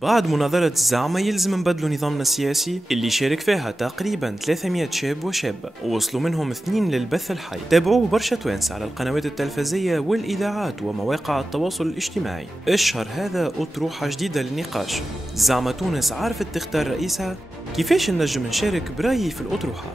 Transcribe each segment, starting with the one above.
بعد مناظرة زعما يلزم نبدلوا نظامنا السياسي اللي شارك فيها تقريبا 300 شاب وشابة ووصلوا منهم اثنين للبث الحي. تابعوه برشا توانسة على القنوات التلفزية والإذاعات ومواقع التواصل الاجتماعي. الشهر هذا أطروحة جديدة للنقاش. زعما تونس عرفت تختار رئيسها. كيفاش نجم نشارك برأيي في الأطروحة؟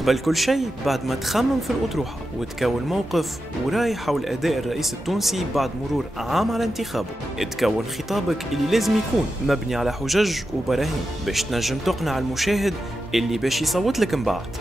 قبل كل شيء بعد ما تخمم في الأطروحة وتكون موقف وراي حول أداء الرئيس التونسي بعد مرور عام على انتخابه. تكون خطابك اللي لازم يكون مبني على حجج وبراهين باش تنجم تقنع المشاهد اللي باش يصوت لك من بعد.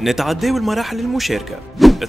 نتعداو المراحل المشاركة.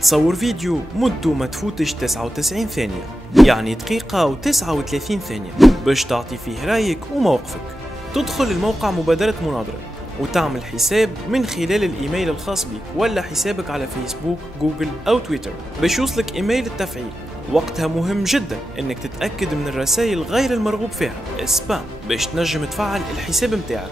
تصور فيديو مدته ما تفوتش 99 ثانية يعني دقيقة و39 ثانية باش تعطي فيه رايك وموقفك. تدخل الموقع مبادرة مناظرة. وتعمل حساب من خلال الإيميل الخاص بك ولا حسابك على فيسبوك جوجل أو تويتر. باش يوصلك إيميل التفعيل. وقتها مهم جدا إنك تتأكد من الرسائل غير المرغوب فيها. سبام باش تنجم تفعل الحساب متاعك.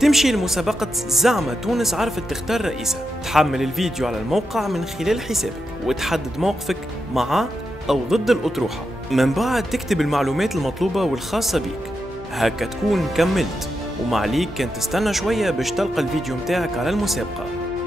تمشي لمسابقة زعمة تونس عرفت تختار رئيسها. تحمل الفيديو على الموقع من خلال حسابك وتحدد موقفك مع أو ضد الأطروحة. من بعد تكتب المعلومات المطلوبة والخاصة بيك. هكا تكون كملت. ومعليك كان تستنى شوية باش تلقى الفيديو متاعك على المسابقة.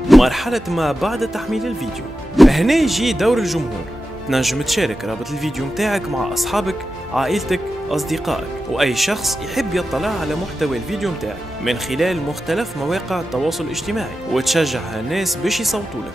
مرحلة ما بعد تحميل الفيديو. هنا يجي دور الجمهور. تنجم تشارك رابط الفيديو متاعك مع أصحابك عائلتك أصدقائك. وأي شخص يحب يطلع على محتوى الفيديو متاعك من خلال مختلف مواقع التواصل الاجتماعي. وتشجع الناس باش يصوتوا لك.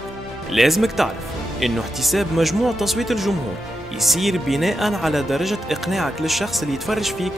لازمك تعرف إنه احتساب مجموع تصويت الجمهور يصير بناء على درجة إقناعك للشخص اللي يتفرج فيك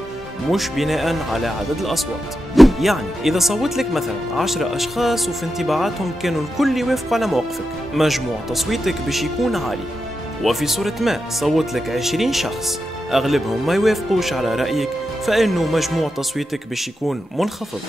مش بناء على عدد الأصوات. يعني إذا صوت لك مثلا عشرة أشخاص وفي انطباعاتهم كانوا الكل يوافقوا على موقفك مجموع تصويتك باش يكون عالي. وفي صورة ما صوت لك عشرين شخص أغلبهم ما يوافقوش على رأيك فإنه مجموع تصويتك باش يكون منخفض.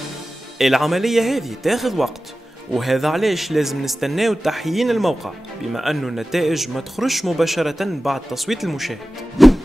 العملية هذه تاخذ وقت وهذا علاش لازم نستناو تحيين الموقع بما أنه النتائج ما تخرجش مباشرة بعد تصويت المشاهد.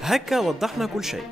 هكا وضحنا كل شيء.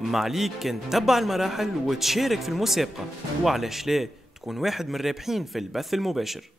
معليك كان تتبع المراحل وتشارك في المسابقة. وعلاش لا؟ تكون واحد من الرابحين في البث المباشر.